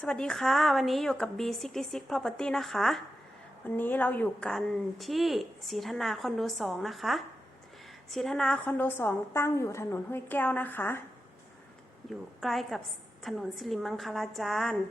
สวัสดีค่ะ วันนี้อยู่กับ B66 Property นะคะ วันนี้เราอยู่กันที่ศรีธนาคอนโด2นะคะศรีธนาคอนโด2ตั้งอยู่ถนนห้วยแก้วนะคะ อยู่ใกล้กับถนนสิริมังคลาจารย์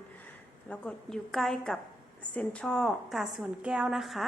แล้วก็อยู่ใกล้กับเซ็นทรัลกาสวนแก้วนะคะ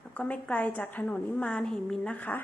แล้วก็ไม่ไกลจากถนนนิมานเหมินนะคะ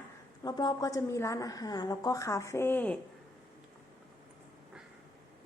รอบๆก็จะมีร้านอาหารแล้วก็คาเฟ่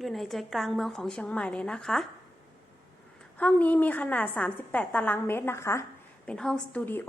อยู่ในใจกลางเมืองของเชียงใหม่เลยนะคะ ห้องนี้มีขนาด 38 ตารางเมตรนะคะ เป็นห้องสตูดิโอ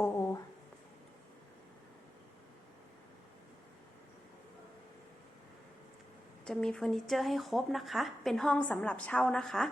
จะมีเฟอร์นิเจอร์ให้ครบนะคะ เป็นห้องสำหรับเช่านะคะ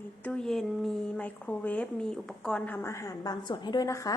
มีตู้เย็น มีไมโครเวฟ มีอุปกรณ์ทำอาหารบางส่วนให้ด้วยนะคะ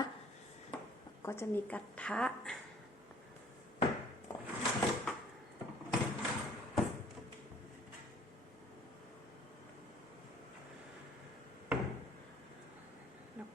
ก็จะมีกระทะ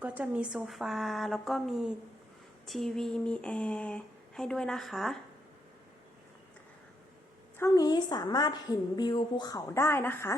ก็จะมีโซฟา แล้วก็มีทีวี มีแอร์ให้ด้วยนะคะ ห้องนี้สามารถเห็นวิวภูเขาได้นะคะ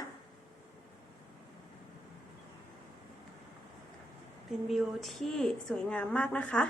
เป็นวิวที่สวยงามมากนะคะ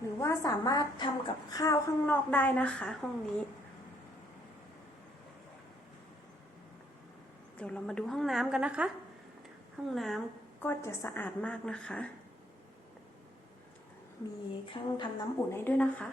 หรือว่าสามารถทำกับข้าวข้างนอกได้นะคะ ห้องนี้ เดี๋ยวเรามาดูห้องน้ำกันนะคะ ห้องน้ำก็จะสะอาดมากนะคะ มีเครื่องทำน้ำอุ่นให้ด้วยนะคะ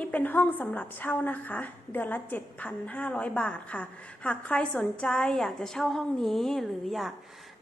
นี้เป็นห้องสำหรับเช่านะคะ เดือนละ 7,500 บาทค่ะ หากใครสนใจอยากจะเช่าห้องนี้หรืออยาก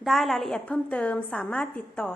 ได้รายละเอียดเพิ่มเติม สามารถติดต่อ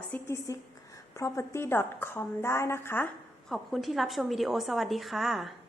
66 property com ได้นะคะ ขอบคุณที่รับชมวิดีโอสวัสดีค่ะ